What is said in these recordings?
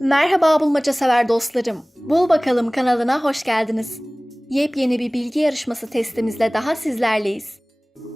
Merhaba bulmaca sever dostlarım. Bul bakalım kanalına hoş geldiniz. Yepyeni bir bilgi yarışması testimizle daha sizlerleyiz.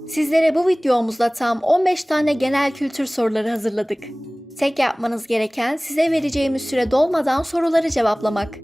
Sizlere bu videomuzda tam 15 tane genel kültür soruları hazırladık. Tek yapmanız gereken size vereceğimiz süre dolmadan soruları cevaplamak.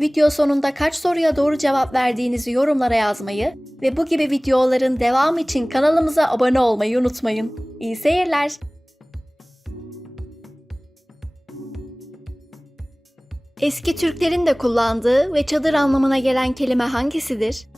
Video sonunda kaç soruya doğru cevap verdiğinizi yorumlara yazmayı ve bu gibi videoların devamı için kanalımıza abone olmayı unutmayın. İyi seyirler. Eski Türklerin de kullandığı ve çadır anlamına gelen kelime hangisidir?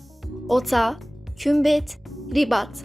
Ota, kümbet, ribat.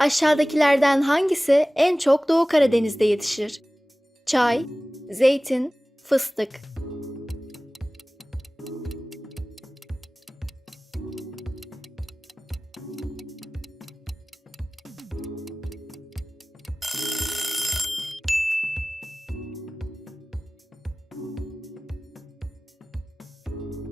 Aşağıdakilerden hangisi en çok Doğu Karadeniz'de yetişir? Çay, zeytin, fıstık.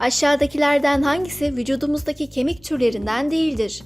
Aşağıdakilerden hangisi vücudumuzdaki kemik türlerinden değildir?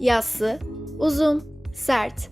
Yassı, uzun, sert.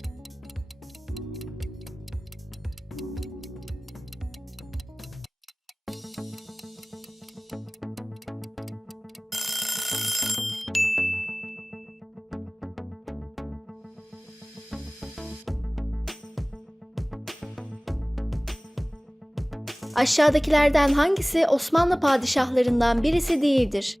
Aşağıdakilerden hangisi Osmanlı padişahlarından birisi değildir?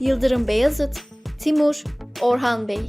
Yıldırım Beyazıt, Timur, Orhan Bey.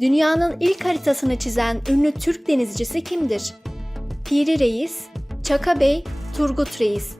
Dünyanın ilk haritasını çizen ünlü Türk denizcisi kimdir? Piri Reis, Çaka Bey, Turgut Reis.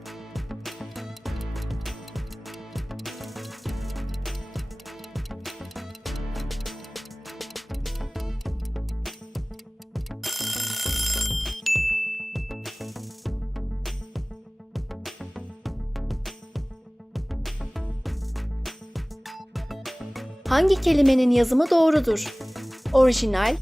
Hangi kelimenin yazımı doğrudur? Orijinal,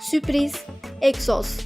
sürpriz, egzoz.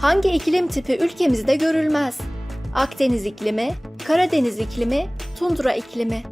Hangi iklim tipi ülkemizde görülmez? Akdeniz iklimi, Karadeniz iklimi, tundra iklimi.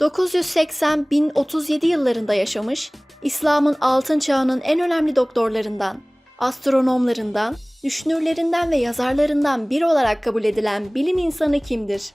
...980-1037 yıllarında yaşamış, İslam'ın altın çağının en önemli doktorlarından, astronomlarından, düşünürlerinden ve yazarlarından biri olarak kabul edilen bilim insanı kimdir?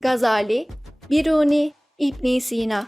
Gazali, Biruni, İbn Sina.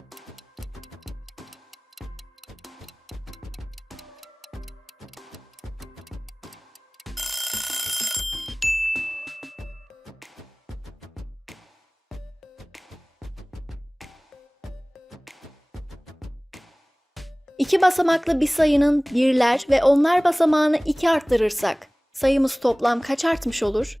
İki basamaklı bir sayının birler ve onlar basamağını 2 arttırırsak sayımız toplam kaç artmış olur?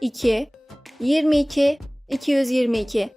2, 22, 222.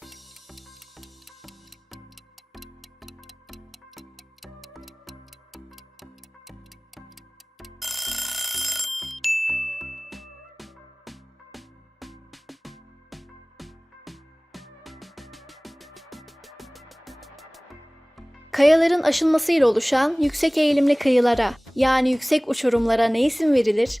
Kayaların aşınmasıyla oluşan yüksek eğilimli kıyılara yani yüksek uçurumlara ne isim verilir?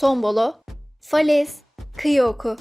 Tombolo, falez, kıyı oku.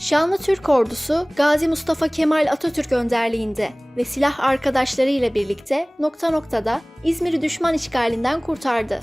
Şanlı Türk ordusu Gazi Mustafa Kemal Atatürk önderliğinde ve silah arkadaşları ile birlikte nokta noktada İzmir'i düşman işgalinden kurtardı.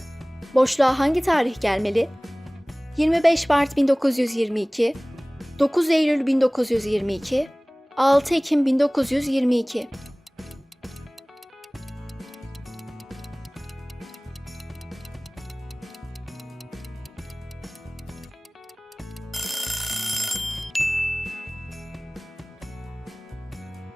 Boşluğa hangi tarih gelmeli? 25 Mart 1922, 9 Eylül 1922, 6 Ekim 1922.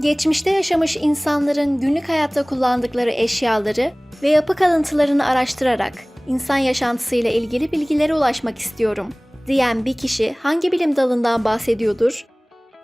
Geçmişte yaşamış insanların günlük hayatta kullandıkları eşyaları ve yapı kalıntılarını araştırarak insan yaşantısıyla ilgili bilgilere ulaşmak istiyorum diyen bir kişi hangi bilim dalından bahsediyordur?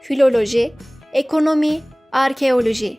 Filoloji, ekonomi, arkeoloji.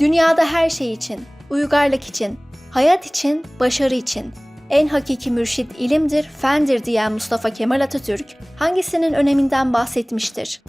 Dünyada her şey için, uygarlık için, hayat için, başarı için en hakiki mürşit ilimdir, fendir diyen Mustafa Kemal Atatürk hangisinin öneminden bahsetmiştir?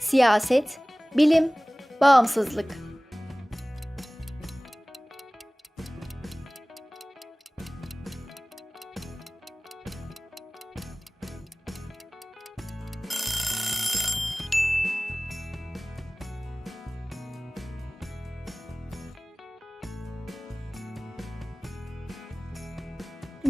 Siyaset, bilim, bağımsızlık.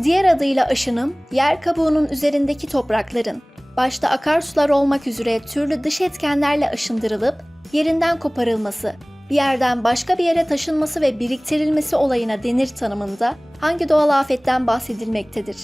Diğer adıyla aşınım, yer kabuğunun üzerindeki toprakların, başta akarsular olmak üzere türlü dış etkenlerle aşındırılıp yerinden koparılması, bir yerden başka bir yere taşınması ve biriktirilmesi olayına denir tanımında hangi doğal afetten bahsedilmektedir?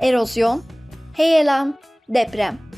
Erozyon, heyelan, deprem.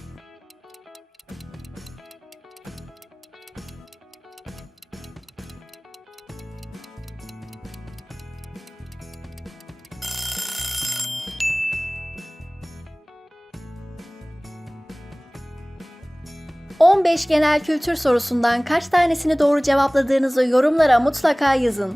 ...15 genel kültür sorusundan kaç tanesini doğru cevapladığınızı yorumlara mutlaka yazın.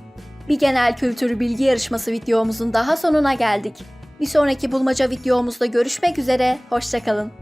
Bir genel kültür bilgi yarışması videomuzun daha sonuna geldik. Bir sonraki bulmaca videomuzda görüşmek üzere, hoşçakalın.